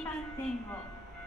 1番線を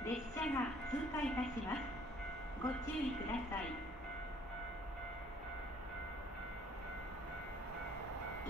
列車が通過いたします。ご注意ください。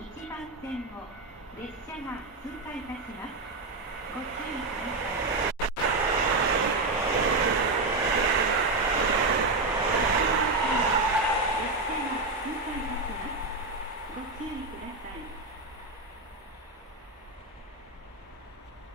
1番線を列車が通過いたします。